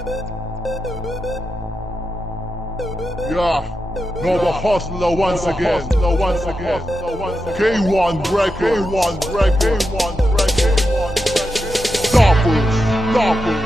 Yeah, Nova Hustler once again. once again. K1 break, K1 break, K1 break, K1 break. Stoppers, stoppers,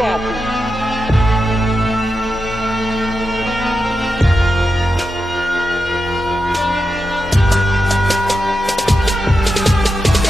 stoppers.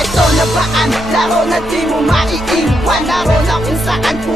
Ito na ba ang laro na di mo maiiwan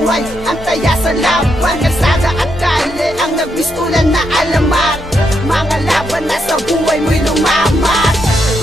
buhay ang taya sa laban. Kalsada at kali ang nagbistulan na alamat Mga laban na sa buhay mo'y lumamat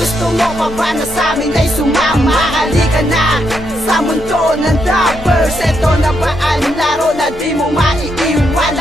Gusto mo pa ba na sa amin ay sumama? Halika na sa mundo ng dappers. Ito na ba ang laro na di mo maiiwan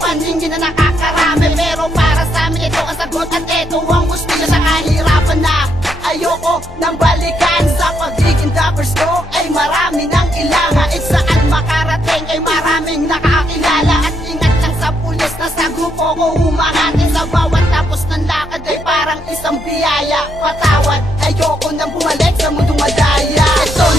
sa paningin na nakakarami. Pero para sa amin ito ang sagot at ito ang gusto nyo sa kahirapan na Ayoko nang balikan. Sa pagiging toppers ko Ay marami ng ilang Kahit saan makarating ay maraming nakakilala. At ingat lang sa pulis na sa grupo ko Umangatin sa bawat tapos ng lakad ay parang isang biyaya. Patawad, ayoko nang bumalik sa mundong madaya. Ito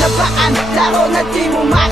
na ba ang laro na di mo Laro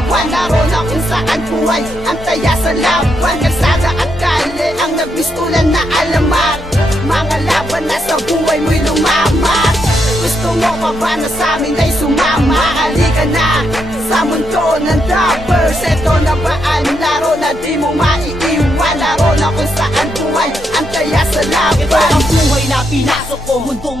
na kung saan buhay ang taya sa laban. Kalsada at kali ang nagbistulan na alamat. Mga laban na sa buhay mo'y lumamat. Gusto mo pa ba na sa amin ay sumama? Halika na sa mundo ng toppers Ito na ba ang laro na di mo maiiwan? Laro na kung saan buhay ang taya sa Ito laban ang buhay na pinasok ko Mundong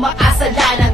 makasalanan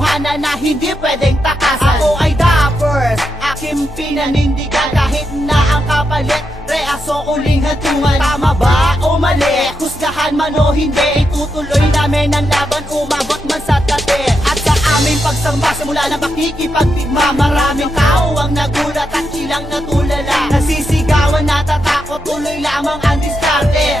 katotohanan na hindi pwedeng takasan. Ako ay dappers Aking pinanindigan Kahit na ang kapalit. Reaso uling hantungan Tama ba o mali? Husgahan man o hindi Itutuloy namin ang laban. Umabot man sa tate At sa aming pagsamba Simula na makikipagtigma Maraming tao ang nagulat At ilang natulala. Nasisigawan natatakot Tuloy lamang ang diskarte.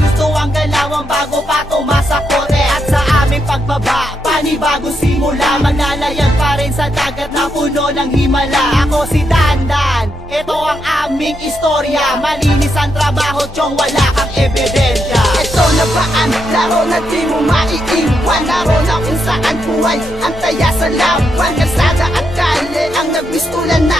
Gusto ang galawang bago pa tumasakote At sa aming pagbaba Panibago simula Manalayan pa rin sa dagat na puno ng himala Ako si Dandan. Ito ang aming istorya. Malinis ang trabaho Tiyong wala kang ebidensya. Ito na ba ang laro na di mo maiiwan? Laro na kung saan buhay ang taya sa laban. Kalsada at kali ang nagbistulan na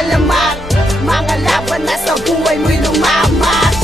alamat. Mga laban na sa buhay mo'y lumamat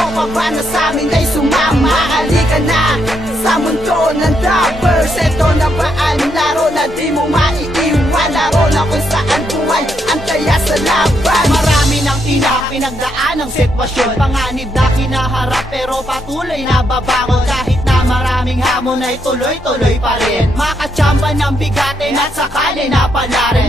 Gusto pa ba na sa amin ay sumama. Halika na sa mundo ng toppers Ito na ba ang laro na di mo maiiwan? Laro na kung saan buhay ang taya sa laban. Marami ng ina pinagdaan ng sitwasyon. Panganib na kinaharap pero patuloy na babangon. Kahit na maraming hamon ay tuloy-tuloy pa rin. Makachamba ng bigatin at sakali na pala rin.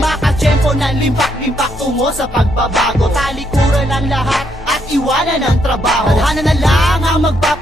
Makachempo ng limpak-limpak tungo sa pagbabago. Talikuran ang lahat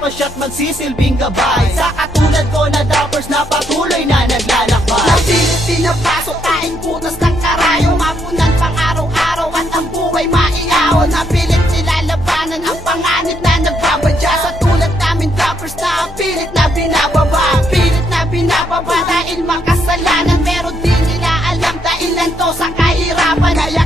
ang magpapasyat magsisilbing gabay. Sa katulad ko na dappers na patuloy na naglalakbay. Napilit pinapasok, taing putas ng karayo. Mapunan pang araw-araw at ang buhay maiaw Napilit nilalabanan ang panganib na nagbabadya. Sa tulad namin toppers na pilit na binababa. Pilit na binababa dahil makasalanan. Pero di nila alam dahilan to sa kahirapan. Kaya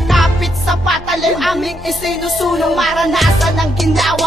kapit sa patalong aming isinusulong Maranasan ang ginawa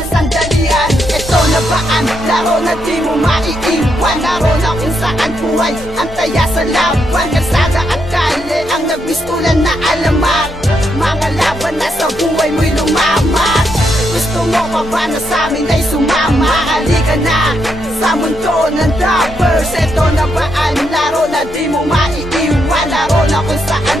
tao na di mo maiiwan. Naroon ako kung saan buhay? Ang taya sa laban Kalsada at kale. Ang nabistulan na alamat. Mga laban na sa buhay mo'y lumamat. Gusto mo pa ba na sa amin ay sumama? Halika na sa mundo ng rappers Ito na ba ang laro na di mo maiiwan? Laro na kung saan